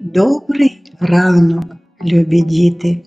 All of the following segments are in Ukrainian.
Добрий ранок, любі діти.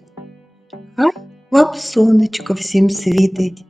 Хай вам сонечко всім світить,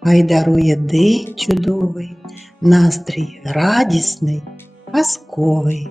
хай дарує день чудовий, настрій радісний, казковий.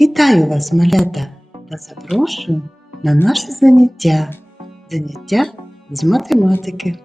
Вітаю вас, малята, та запрошую на наше заняття, заняття з математики.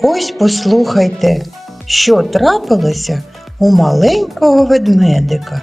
Ось послухайте, що трапилося у маленького ведмедика.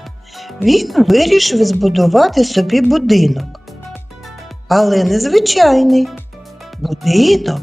Він вирішив збудувати собі будинок. Але не звичайний будинок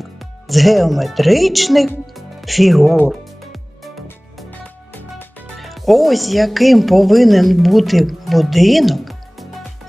з геометричних фігур. Ось яким повинен бути будинок,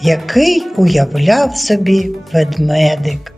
який уявляв собі ведмедик.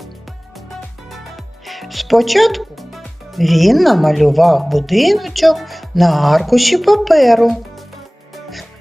Спочатку він намалював будиночок на аркуші паперу.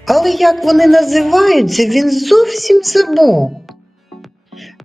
Але як вони називаються, він зовсім забув.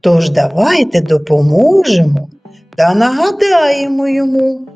Тож давайте допоможемо та нагадаємо йому.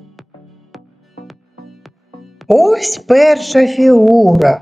Ось перша фігура,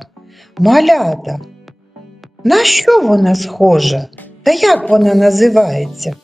малята. На що вона схожа та як вона називається?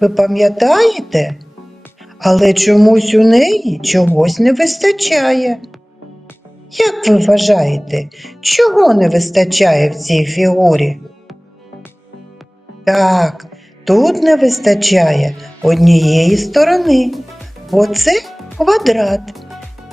Ви пам'ятаєте? Але чомусь у неї чогось не вистачає. Як ви вважаєте, чого не вистачає в цій фігурі? Так, тут не вистачає однієї сторони, бо це квадрат.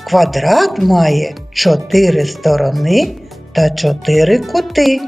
Квадрат має чотири сторони та чотири кути.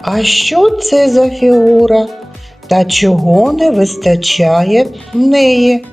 А що це за фігура? Та чого не вистачає в неї?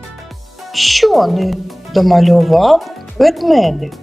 Що не домалював ведмедик?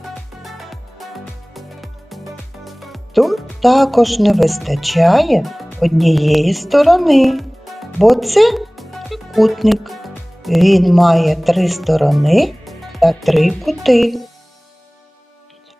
Тут також не вистачає однієї сторони, бо це трикутник. Він має три сторони та три кути.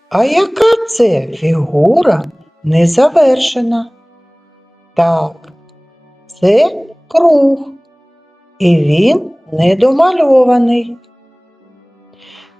А яка це фігура незавершена? Так, це круг, і він недомальований.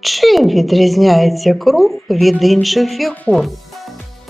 Чим відрізняється круг від інших фігур?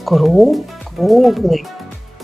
Круг круглий.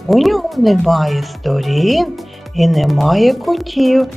У нього немає сторін і немає кутів.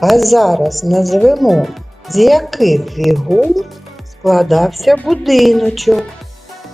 А зараз назвемо, з яких фігур складався будиночок.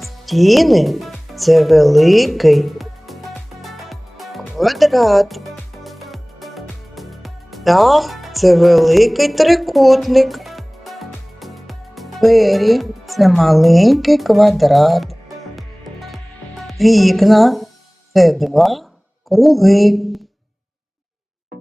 Стіни це великий квадрат. Дах це великий трикутник. Двері це маленький квадрат. Вікна це два круги.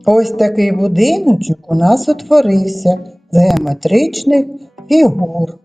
Ось такий будиночок у нас утворився з геометричних фігур.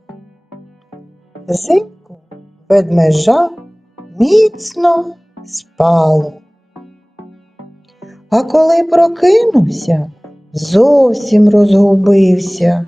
Взимку ведмежа міцно спало. А коли прокинувся, зовсім розгубився.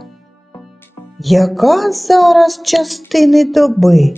Яка зараз частини доби?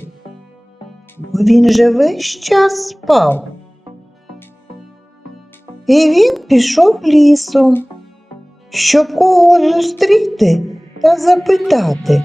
Бо він же весь час спав. І він пішов лісом, щоб когось зустріти та запитати.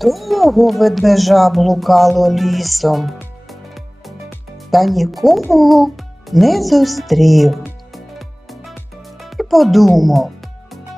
Довго ведмежа блукало лісом, та нікого не зустрів. Подумав,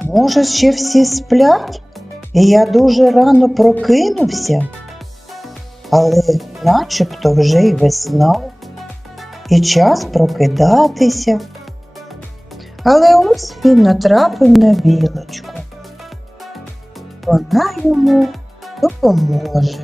може, ще всі сплять, і я дуже рано прокинувся, але начебто вже й весна, і час прокидатися. Але ось він натрапив на білочку. Вона йому допоможе.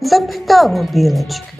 Запитав у білочки,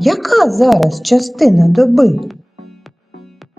яка зараз частина доби?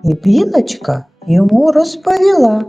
І білочка йому розповіла.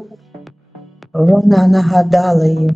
Вона нагадала йому,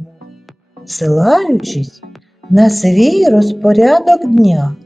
посилаючись на свій розпорядок дня.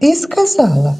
І сказала,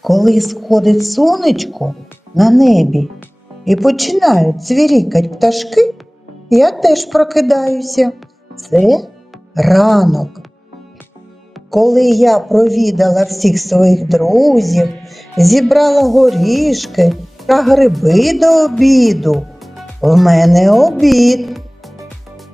коли сходить сонечко на небі і починають цвірікать пташки, я теж прокидаюся. Це ранок. Коли я провідала всіх своїх друзів, зібрала горішки та гриби до обіду, В мене обід.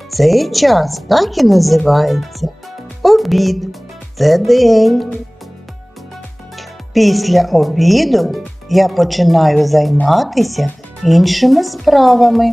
Цей час так і називається обід. Це день. Після обіду я починаю займатися іншими справами.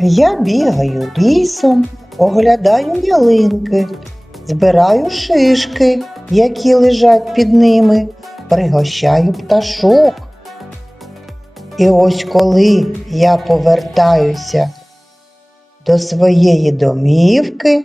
Я бігаю лісом, оглядаю ялинки, збираю шишки, які лежать під ними, пригощаю пташок. І ось коли я повертаюся до своєї домівки,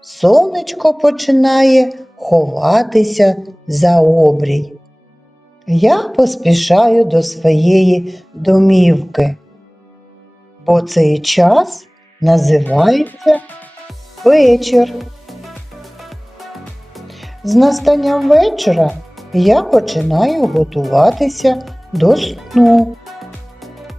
сонечко починає ховатися за обрій. Я поспішаю до своєї домівки, бо цей час називається вечір. З настанням вечора я починаю готуватися до сну.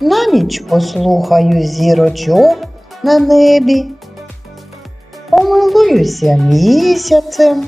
На ніч послухаю зірочок на небі, помилуюся місяцем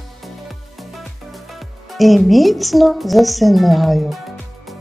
і міцно засинаю,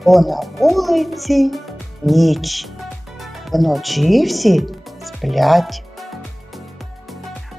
бо на вулиці ніч. Вночі всі сплять.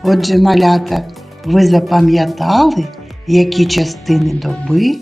Отже, малята, ви запам'ятали, які частини доби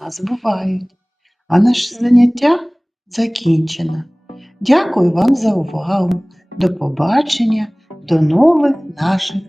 у нас бувають. А наше заняття закінчено. Дякую вам за увагу. До побачення, до нових наших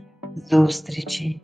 зустрічей.